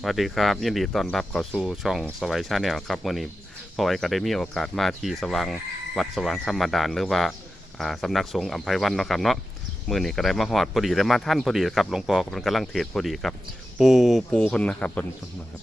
สวัสดีครับ ยินดีต้อนรับเข้าสู่ช่องสวัยชาแนลครับวันนี้พ่อไว้ก็ได้มีโอกาสมาที่สว่างวัดสว่างธรรมดานหรือว่าอ่าสำนักสงฆ์อัมไพวันเนาะครับเนาะมื่อนี้ก็ได้มาหอดพอดีได้มาท่านพอดีครับหลวงพ่อกำลังกำลังเทศพอดีครับ ปูปูคนนะครับเป็น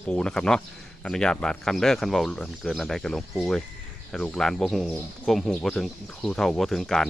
ปูนะครับเนาะอนุญาตบาดคำเด้อคันเบาเกินอะไรกับหลวงปู่เว้ยให้ลูกหลานบ่หูควมหูบ่ถึงครูเท่าบ่ถึงการ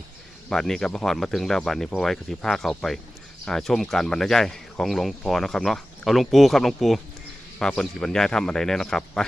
บาดนี้ก็มาหอดมาถึงแล้วบาดนี้พ่อไว้ก็สิพาเข้าไปอ่าชมการบรรยายของหลวงพ่อเนาะครับเนาะเอาหลวงปู่ครับหลวงปู่ ว่าเพิ่นสิบรรยายทำอะไรแน่นะครับไป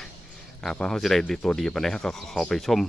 อ่าเพื่อเขาจะได้ดีตัวดีปานใดเขาก็ขอไปชม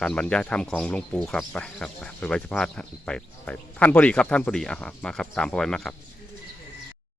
การบรรยายธรรมของหลวงปู่ครับไปครับไปไปไว้ที่พาดไปไปท่านพอดีครับท่านพอดีอะครับมาครับตามพอไว้มาครับ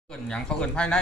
เอิ้นหยังเขาเอิ้นภายใน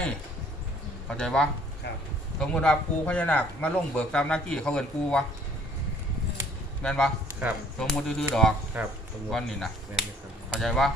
เข้าใจปะครับสมมติว่าปูพญานาคมาลงเบิกตามหน้าที่เขาเอิ้นปูวะแม่นปะครับสมมติดื้อๆดอกครับวันนี้นะแม่นี่ครับเข้าใจปะ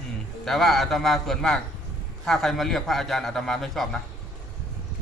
อืมแต่ว่าอาตมาส่วนมาก ถ้าใครมาเรียกพระอาจารย์อาตมาไม่ชอบนะ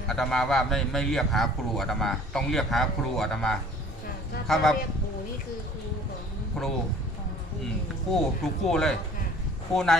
อาตมาว่าไม่ไม่เรียกหาครูอาตมา ต้องเรียกหาครูอาตมาถ้าถ้าถ้ามาเรียกปู่นี่คือครูของครูของอืมคู่ครูคู่เลย ค่ะครูใน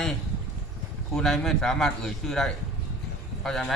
ครูในไม่สามารถเอ่ยชื่อได้ เข้าใจไหม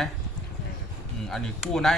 ค่ะอืมอันนี้คู่ใน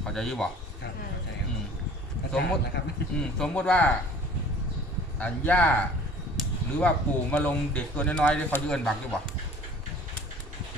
เข้าใจอยี่บอกครับเข้าใจครับอืมอาสจามรมุติย์นะครับอืมสมมติว่าอันย่าหรือว่าปู่มาลงเด็กตัวน้อยๆที่เขาจะเอื้อนบักอยู่บ่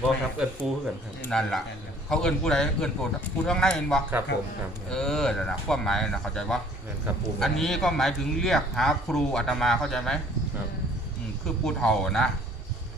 บ่ครับเอิ้นปูเอิ้นครับ นั่นล่ะ เขาเอื้อนผู้ใดเอื้อนตัวผู้ทั้งในเอ็นบ่ครับผมครับเออนั่นนะความหมายนะเข้าใจบ่แม่นครับปูอันนี้ก็หมายถึงเรียกหาครูอาตมาเข้าใจไหมครับอืมคือปูเฒ่านะ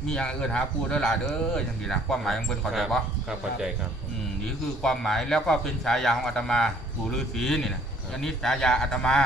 มีอย่างเอื้อนหาปูเด้อล่ะเด้อจังซี่นะความหมายของเพิ่นเข้าใจบ่ครับเข้าใจครับอืมนี่คือความหมายแล้วก็เป็นฉายาของอาตมาปู่ฤาษีนี่นะครับอันนี้ฉายาอาตมา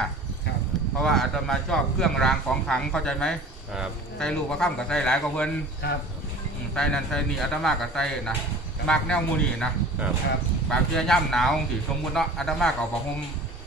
ครับเพราะว่าอาตมาชอบเครื่องรางของขลังเข้าใจไหมครับใส่ลูกประคำกับใส่หลายกว่าเพิ่นครับอืม ใส่นั่นใส่นี่อาตมากับใส่นะมากแนวหมูนี่นะครับครับบางเทีย่ำหนาวสิสมมุติเนาะอาตมาก็เอาผ้าห่ม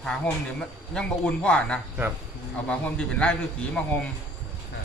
ผ้าห่มเนี่ยมันยังบ่อุ่นพอนะครับเอาผ้าห่มที่เป็นลายฤาษีมาห่ม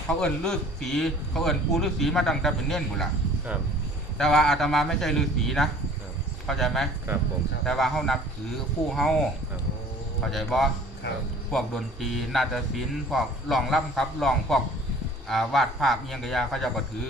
เขาเอิ้นฤาษีเขาเอิ้นปู่ฤาษีมาตั้งแต่เป็นเน่นพุ่นล่ะครับ แต่ว่าอาตมาไม่ใช่ฤาษีนะครับเข้าใจไหมครับผมแต่ว่าเฮานับถือผู้เฮาครับเข้าใจบ่ครับพวกดนตรีนาฏศิลป์พวกร้องร่ำครับร้องพวกอ่าวาดภาพอิหยังกะยาเขาเจะก็ถือ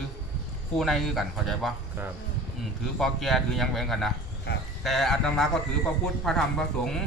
ผู้ในคือกันเข้าใจปะครับ อืมถือปอแกถือหยังแหวงกันนะครับ แต่อาตมาก็ถือพระพุทธพระธรรมพระสงฆ์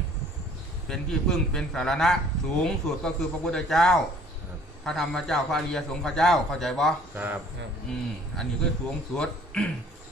เป็นที่พึ่งเป็นสารณะ สูงสุดก็คือพระพุทธเจ้า ครับ พระธรรมเจ้าพระอริยสงฆ์พระเจ้าเข้าใจปะ ครับ อืมอันนี้คือสูงสุด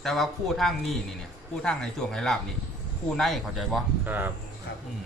แต่ว่าผู้ทั้งนี่นี่เนี่ยผู้ทั้งในโชคให้ลาบนี่ผู้ในเข้าใจปะครับ ครับ อืม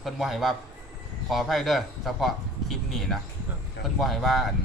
เพิ่นบ่ให้ว่า ขออภัยเด้อเฉพาะคลิปนี้นะครับ เพิ่นบ่ให้ว่าอัน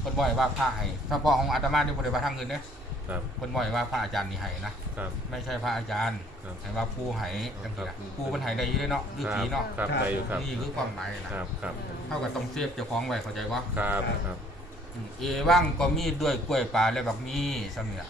เพิ่นบ่ให้ว่าพระให้เฉพาะของอาตมาที่บ่ได้ว่าทางอื่นเด้อครับเพิ่นบ่ให้ว่าพระอาจารย์นี่ให้นะครับ ไม่ใช่พระอาจารย์ครับให้ว่าผู้ให้จังซี่ครันะบผู้เพิ่นให้ได้อยู่เด้อเนาะฤาษีเนาะครับได้อยู่ครับ นี่คือความหมายนะครับครับเท่ากับต้องเซฟเจ้าของไว้เข้าใจบ่ครับครับอืมเอว่างก็มีด้วยกล้วยปลาและบักมีซั่นนี่ล่ะ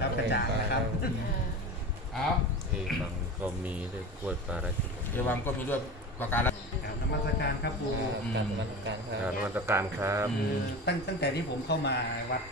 ครับอาจารย์นะครับ เอ้า เอฟังก็มีด้วยกล้วยปลาได้ที่ผม เอว่างก็มีด้วย ประการละครับนมัสการครับครูอืมการนวัตการครับอืคือตั้งตั้งแต่ที่ผมเข้ามาวัด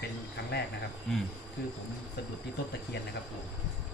เป็นครั้งแรกนะครับ อืมคือผมสะดุดที่ต้นตะเคียนนะครับครู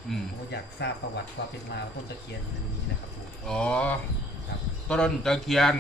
อืมผมก็อยากทราบประวัติความเป็นมาของต้นตะเคียนอันนี้นะครับครูอ๋อครับต้นตะเคียน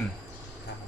ครับ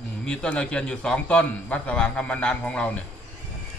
อืมมีต้นตะเคียนอยู่สองต้น วัดสว่างธรรมบันดาลของเราเนี่ย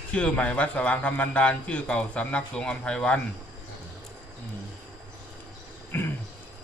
ชื่อใหม่วัดสว่างธรรมบันดาลชื่อเก่าสำนักสงฆ์อัมไพวัน อืม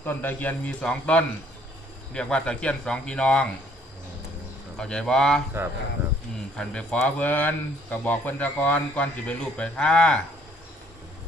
ต้นตะเคียนมีสองต้น เรียกว่าตะเคียนสองพี่น้อง เข้าใจบ่ครับครับอืมขันไปขอเพิ่นก็บอกเพิ่นแตะกอนก่อนสิไปรูปไปท่า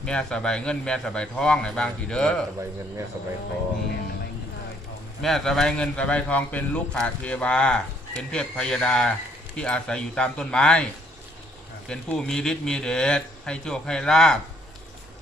แม่สบายเงิน แม่สบายทองให้บางทีเด้อ สบายเงินแม่สบายทองอืมแม่สบายเงินสบายทองแม่สบายเงินสบายทองเป็นลูกขาเทวา เป็นเทพพยดาที่อาศัยอยู่ตามต้นไม้ เป็นผู้มีฤทธิ์มีเดชให้โชคให้ลาบ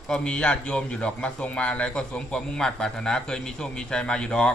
ก็มีญาติโยมอยู่ดอกมาทรงมาอะไรก็สมความมุ่งมั่นปรารถนาเคยมีโชคมีชัยมาอยู่ดอก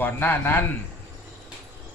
ก่อนหน้านั้น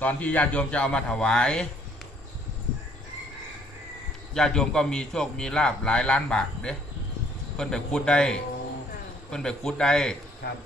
ตอนที่ญาติโยมจะเอามาถวายญาติโยมก็มีโชคมีลาบหลายล้านบาทเด้เพิ่นไปคุดได้ เพิ่นไปคุดได้ครับ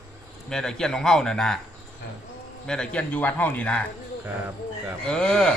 แม่ตะเคียนของเฮาน่ะนะแม่ตะเคียนอยู่วัดเฮานี่นะครับครับเออ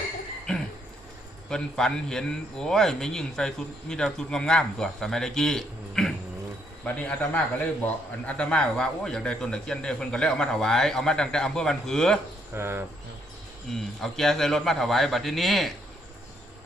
เพิ่นฝันเห็น โอ้ยไม่ยิ่งใส่ชุดมีแต่ชุดงามๆตัวสมัยตะกี้ อืม บัดนี้อาตมาก็เลยบอกอันอาตมาว่าโอ้ยอยากได้ต้นตะเคียนเด้เพิ่นก็เลยเอามาถวายเอามาตั้งแต่อำเภอบันผือครับอืมเอาแกใส่รถมาถวายบัดทีนี้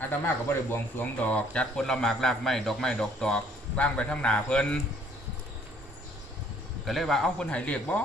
อาตมาก็บ่ได้บวงสรวงดอก จัดผลหมากรากไม้ดอกไม้ดอกตอกวางไปทั้งหน้าเพิ่นก็เลยว่าเอ้าเพิ่นให้เรียกบ่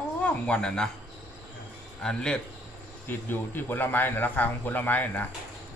ม่วนน่ะนะอันเลขติดอยู่ที่ผลไม้น่ะราคาของผลไม้น่ะนะ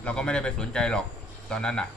เราก็ไม่ได้ไปสนใจหรอกตอนนั้นน่ะ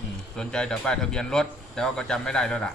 อืมสนใจแต่ป้ายทะเบียนรถ แต่ว่าก็จำไม่ได้แล้วล่ะ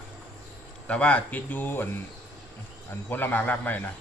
แต่ว่าติดอยู่อันอันผลหมากรากไม้นะ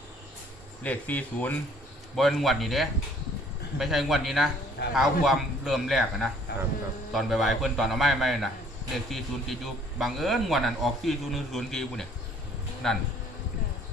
เลข40บนงวดนี้เด้ไม่ใช่งวดนี้นะเท้าความเริ่มแรกอะนะครับครับตอนไปไหวเพิ่นตอนเอาไม้ไม้นะเลข40ติดอยู่บังเอิญงวดนั้นออก4010ทีกูเนี่ยนั่น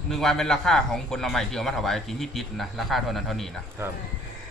นึกว่าเป็นราคาของผลไม้ที่เอามาถวายที่มีติดนะราคาเท่านั้นเท่านี้นะครับ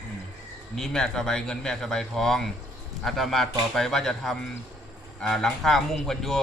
อืมนี่แม่สบายเงินแม่สบายทองอาตมาต่อไปว่าจะทำอ่าหลังคามุ้งเพิ่นอยู่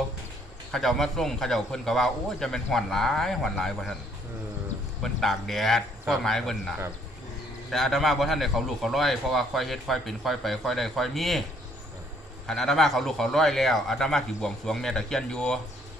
เขาเจ้ามาส่งเขาเจ้าเพิ่นก็ว่าโอ้ยจะเป็นห่อนหลายห่อนหลายว่าท่านเออเพิ่นตากแดดข้อหมายเพิ่นน่ะครับแต่อาตมาบ่ท่านได้เขาลูกเขาร้อยเพราะว่าค่อยเฮ็ดค่อยเป็นค่อยไปค่อยได้ค่อยมีคันอาตมาเขาลูกเขาร้อยแล้วอาตมาสิบวงสรวงแม่ตะเคียนอยู่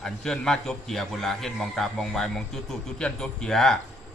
อันเชิญมาจบเจียพุ่นล่ะเฮ็ดหมองกราบหมองไหว้หมองจุดธูปจุดเทียนจบเจีย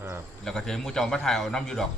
ครับแล้วก็สิให้หมู่เจ้ามาถ่ายเอาน้ำอยู่ดอก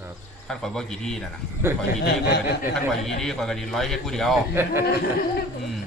ครับท่านข่อยบ่กี่ที่นั่นน่ะข่อยกี่ที่ข่อยก็ได้ท่านข่อยกี่ที่ข่อยก็ดีร้อยเฮ็ดผู้เดียวอืม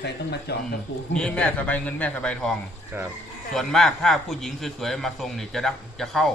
ปูใส่ต้องมาจอดครับปูนี่แม่สบายเงินแม่สบายทอง ครับ ส่วนมากถ้าผู้หญิงสวยๆมาทรงนี่จะดักจะเข้า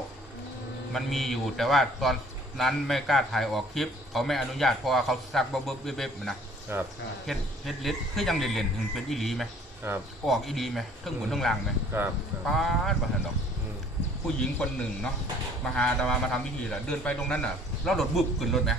มันมีอยู่แต่ว่าตอนนั้นไม่กล้าถ่ายออกคลิป เขาไม่อนุญาตเพราะว่าเขาซักเบ๊บๆเบ๊บๆนะครับครับ เฮ็ดเฮ็ดลิดคือยังเล่นๆถึงเป็นอีหลีไหมครับออกอีหลีไหมทั้งบนทั้งล่างไหมครับครับป้าดประหันดอกอืมผู้หญิงคนหนึ่งเนาะมาหาอาตมามาทำพิธีแหละเดินไปตรงนั้นน่ะเราโดดบึบขึ้นรถไหม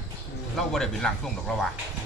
เราบ่ได้เป็นหลังช่วงดอกละว่าอืม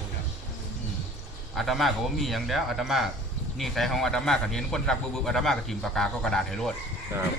อาตมาก็ว่ามีอย่างแล้วอาตมานี่ใส่ของอาตมาก็เห็นคนรักบึบๆอาตมาก็ทิมปากกาก็กระดาษให้รวดครับ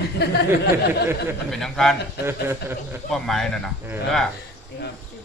มันเป็นยังกันความหมายน่ะนะเออเด้อ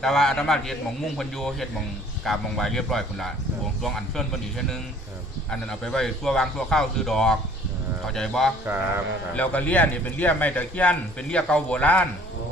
แต่ว่าอาตมาเฮ็ดหมองมุ่งเพิ่นอยู่เฮ็ดหมองกราบหมองไหวเรียบร้อยพุ่นล่ะบวงสรวงอัญเชิญเพิ่นอีกเทื่อนึงครับอันนั้นเอาไปไว้ตัววางตัวเข้าซื้อดอกเข้าใจบ่ครับครับแล้วก็เลี้ยนี่เป็นเลี้ยไม้ตะเคียน เป็นเลี้ยเก่าโบราณโอ้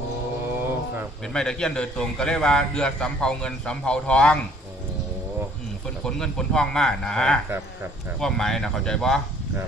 ครับเป็นไม้ตะเคียนโดยตรงก็เลยว่าเรือสำเภาเงินสำเภาทองโอ้อืมเพิ่น ขนเงินขนทองมานะครับครับครับความหมายนะเข้าใจบ่ครับ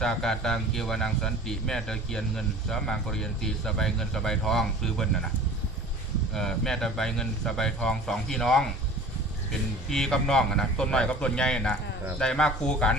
สากาตังเกวนังสันติแม่ตะเคียนเงินสามังกริยันตีสบายเงินสบายทองซื้อเพิ่นน่ะนะเออแม่ตะใบายเงินสบายทองสองพี่น้อง เป็นพี่กับน้องอะนะต้นน้อยกับต้นใหญ่นะครับได้มาคู่กัน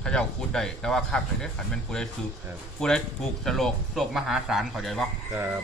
เขาเจ้าคูดได้แต่ว่าคักเลยเด้ขันเป็นผู้ใดซื้อครับผู้ใดถูกฉลกโชคมหาศาลเข้าใจบ่ครับ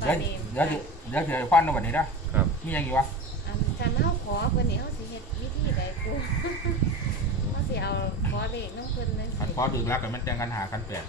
เดี๋ยวเดี๋ยวสิเดี๋ยวสิให้ฟันในวันนี้นะครับมีหยังอีกวะ อันคันเฮาขอเพิ่นนี่เฮาสิเฮ็ดวิธีใดกูเฮาสิเอาขอเลขน้องเพิ่นนั่นอันสิพอดึกแล้วก็มันแต่งกันหากันแปด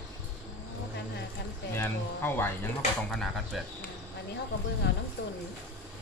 เอาคันหาคันแปดแม่นขอเข้าไหวหยังเข้าก็ต้องกันหากันแปดอ่าวันนี้เฮาก็เบิ่งเอาน้ำตุน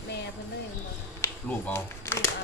แม่เพิ่นเลยมันบ่รูปเอาดูเอา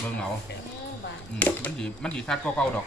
เบิ่งเอาเออบาดอืมมันสิมันสิชัดก็เก่าดอก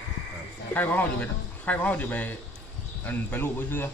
ใครก็เฮาสิไปใครก็เฮาสิไปอันไปรูปไว้เชื่อ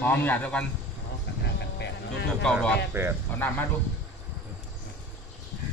พร้อมอยากเท่ากัน เอากันหากันแปดดูรูปเก่าดอก แปด เอาน้ำมาดู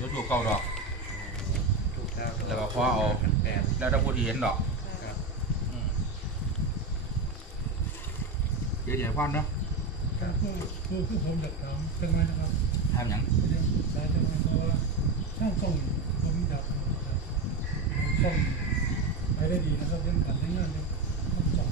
ดูรูปเก่าดอก ถูกครับแล้วก็ขอเอากันแปดแล้วถ้าผู้ที่เห็นดอกครับอืมเดี๋ยวใหญ่ฟันเนาะครับผู้ผู้ผู้ผมอยากถามจังไหมนะครับทำหยังไม่ได้สายจังไหมเพราะว่าช่างส่งผมอยากนะครับส่งไปได้ดีนะครับเรื่องการใช้งานเนี่ยต้องส่ง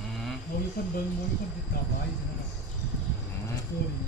อืมโมยคนเบิ้งโมยคนติดตามไว้นะครับอืม ตัวนี้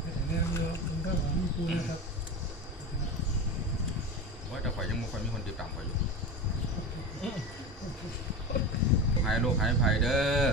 แต่แน่เรือมึงก็ผมมีปูนะครับ ว่าแต่ข่อยยังไม่ค่อยมีคนติดตามข่อยอยู่หายโรคหายภัยเด้อ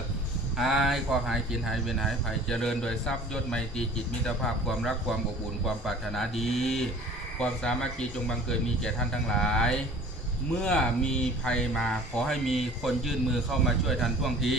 หายก็หายกินหายเวียนหายภัยเจริญโดยทรัพย์ยศไมตรีจิตมิตรภาพความรักความอบอุ่นความปรารถนาดี ความสามัคคีจงบังเกิดมีแก่ท่านทั้งหลาย เมื่อมีภัยมาขอให้มีคนยื่นมือเข้ามาช่วยทันท่วงที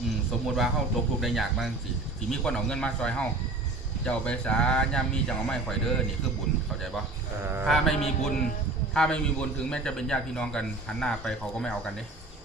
อืมสมมติว่าเข้าตกทุกข์ได้ยากบ้างสิสิมีคนเอาเงินมาซอยเฮา เจ้าไปสาย่ามมีจังเอาไม้ข่อยเด้อนี่คือบุญเข้าใจปะถ้าไม่มีบุญ ถ้าไม่มีบุญถึงแม้จะเป็นญาติพี่น้องกันหันหน้าไปเขาก็ไม่เอากันเด้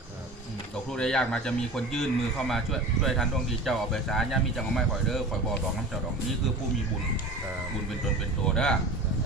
ครับอืมตกทุกข์ได้ยากมาจะมีคนยื่นมือเข้ามาช่วยช่วยทันท่วงทีเจ้าเอาไปสาย่ามมีจังเอาไม้ข่อยเด้อข่อยบอกดอกน้ำเจ้าดอกนี่คือผู้มีบุญ ครับบุญเป็นตนเป็นตัวเด้อ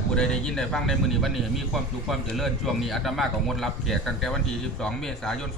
ผู้ใดได้ยินได้ฟังในมือนี้วันนี้มีความสุขความเจริญช่วงนี้อาตมาก็งดรับแขกตั้งแต่วันที่ 12 เมษายน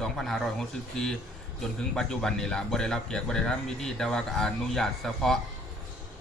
2564 จนถึงปัจจุบันนี่ล่ะบ่ได้รับแขกบ่ได้ทำพิธีแต่ว่าก็อนุญาตเฉพาะ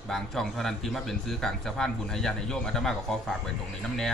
บางช่องเท่านั้นที่มาเป็นซื้อกลางสะพานบุญให้ญาติโยมอาตมาก็ขอฝากไว้ตรงนี้น้ำแน่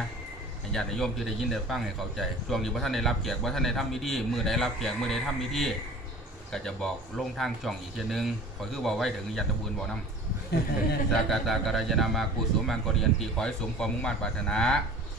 ให้ญาติโยมที่ได้ยินได้ฟังให้เข้าใจช่วงนี้ว่าท่านได้รับแขกว่าท่านได้ทำพิธีมือใดรับแขกมือใดทำพิธีก็จะบอกลงทางช่องอีกเทียนึงขอคือบอกไว้ถึงญาติบุญบอกน้สากาตากรายนามากุสุมังกริยันติขอให้สมความมุ่งมั่นปรารถนา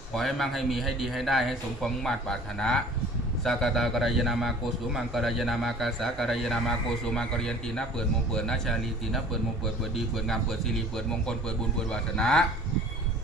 ขอให้มั่งให้มีให้ดีให้ได้ให้สมความมุ่งมั่นปรารถนาสากตากรายนามาโกสุมังกรายนามากาสากรายนามาโกสุมังกริยันตินะเปิดมงเปิดนะชาลีตินะเปิดมงเปิดเปิดดีเปิดงามเปิดสิริเปิดมงคลเปิดบุญเปิดวาสนา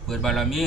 เปิดบารมี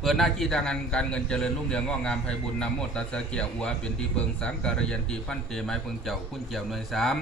เปิดหน้าที่ทางงานการเงินเจริญรุ่งเรืองงอกงามไพบุญนำโมตัสสะเกียวอัวเป็นที่เพิงสังการยันตีพันเตไม้เพิงเจ้าคุณเจียวหน่วยสาม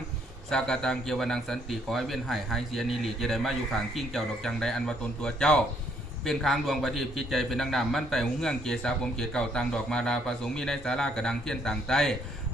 สากาตังเกียววนังสันติขอให้เว้นให้หายเสียนิลีจะได้มาอยู่ขางกิ้งเจ้าดอกจังใดอันว่าตนตัวเจ้า เป็นค้างดวงประทีปจิตใจเป็นดังนำมั่นไต่หูเงื่องเกศาผมเกศเก่าตังดอกมาดาประสงค์มีในสารากระดังเทียนต่างใจ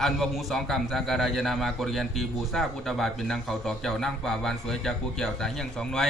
อันวหูสองคำสาการายนามากริยันตีบูซาพุทธบาทเป็นนางเขาตอกเจ้านั่งฝ่าวานสวยจากกูเกี่ยวสายเฮียงสองหน่วย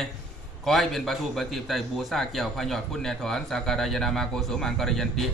ขอให้เป็นประตูปฏิบไตรบูซาเกี่ยวพยอดพุ่นแนถอนสาการายนามาโกโสมังกรยันติ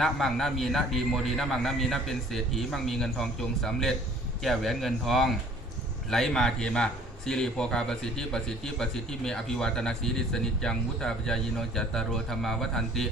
นะมังนะมีนะดีโมดีนะมังนะมีนะเป็นเศรษฐีมังมีเงินทองจงสำเร็จแก้แหวนเงินทอง ไหลมาเทมา สิริโภคาประสิทธิประสิทธิประสิทธิเมอภิวาตนาสีริสนิจจังมุตตาปจายโนจัตตารโรธรรมาวัฏันติ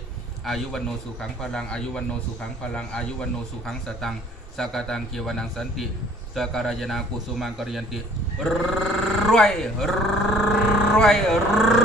อายุวันโนสุขังพลังอายุวันโนสุขังพลังอายุวันโนสุขังสตังสากาตังเกวนังสันติสาการายนากุสุมังกรยันติรวยรวย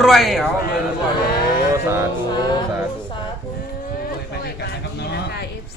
รวยเอาเลยรวยรวยโอ้สาธุสาธุสาธุไปด้วยกันนะครับเนาะ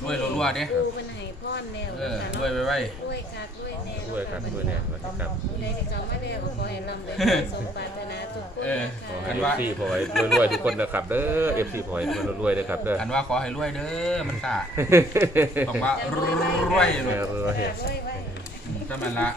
รวยรัวๆเด้ปูเป็นให้พรแนวเออรวยไปไว้ ด้วยครับด้วยเนี่ยสวัสดีครับผู้ใดที่จำไม่ได้ก็ขอให้ลำเลยสมปรารถนาทุกคนเออนะขอคะให้นเอว่าฟซีพอยรวยๆทุกคนนะครับเด้อเอฟซีพอยรวยๆนะครับเด้อ อันว่าขอให้รวยเด้อมันซ่าต้องว่ารวยรวยรวยรวยไว้อืมถ้ามันละ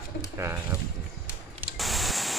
ครับ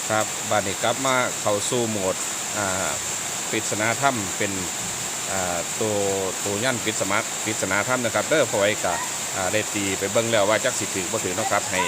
ครับบัดนี้กลับมาเข้าสู่โหมดอ่าปริศนาถ้ำเป็นอ่าตัวตัวยันปริศนาปริศนาถ้ำนะครับเด้อพอไว้กะอ่าได้ตีไปเบิ่งแล้วว่าจักสิถือบ่ถือเนาะครับให้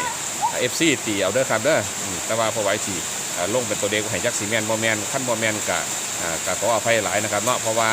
เอฟซีตีเอาเด้อครับเด้อแต่ว่าพอไว้สิอ่าลงเป็นตัวเด็กให้จักสิแมนบ่แมนคันบ่แมนกะอ่ากะขออภัยหลายนะครับเนาะเพราะว่า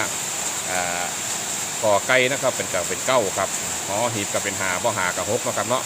ก่อไก่นะครับเป็นกะเป็นเก้าครับหอหีบก็เป็นหาบ่หากับหกนะครับเนาะ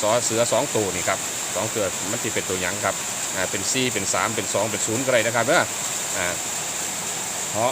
ซอเสือสองตัวนี่ครับสองตัวมันที่เป็นตัวยังครับเป็นสี่เป็นสามเป็นสองเป็นศูนย์ก็ได้นะครับเด้อหอ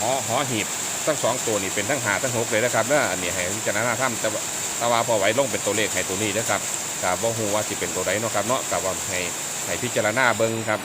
หอหอหีบทั้งสองตัวนี่เป็นทั้งหาทั้งหกเลยนะครับเด้ออันนี้ให้พิจารณาถ้ำแต่ว่าแต่ว่าพอไว้ลงเป็นตัวเลขให้ตัวนี้นะครับ กับว่าฮูว่าสิเป็นตัวใดเนาะครับเนาะกับว่าให้ให้พิจารณาเบิ่งครับ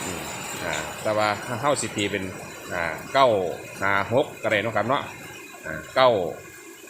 อ่าแต่ว่าเฮาสิตีเป็นอ่าเก้าหาหกก็ได้เนาะครับเนาะอ่าเก้า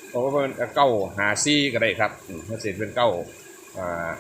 เพราะว่ามันเก้าหาซี่ก็ได้ครับถ้าสร็จเป็นเก้าอ่า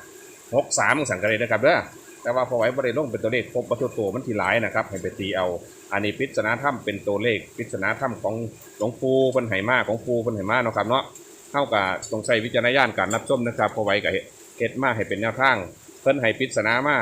หกสามสั่งก็ได้นะครับเด้อแต่ว่าพอไว้บริลงเป็นตัวเลขครบวัตถุตัวมันทีหลายนะครับ ให้ไปตีเอาอันนี้พิจารณาถ้ำเป็นตัวเลขพิจารณาถ้ำของหลวงปู่เพิ่นไหมาของปู่เพิ่นไหมาเนาะครับเนาะเท่ากับตรงใส่วิจารณญาณการรับชมนะครับพอไว้กับ เฮ็ดมาให้เป็นแนวทาง เพิ่นให้พิจารณามา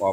ก็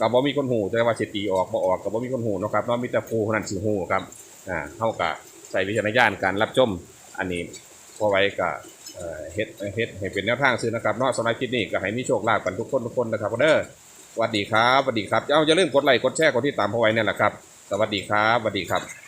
กับบ่มีคนหูแต่ว่าสิตีออกบ่ออกกับบ่มีคนหูเนาะครับเนาะมีแต่ปู่เท่านั้นสิหูครับอ่าเท่ากับใส่วิจารณญาณการรับชมอันนี้พอไว้กับเอ่อเฮ็ดเฮ็ดให้เป็นแนวทางซื้อนะครับเนอกสำหรับคลิปนี้ก็ให้มีโชคลาภกันทุกคนทุกคนนะครับเด้อสวัสดีครับสวัสดีครับเอาอย่าลืมกดไลค์กดแชร์กดติดตามพอไว้เนี่ยแหละครับ สวัสดีครับสวัสดีครับ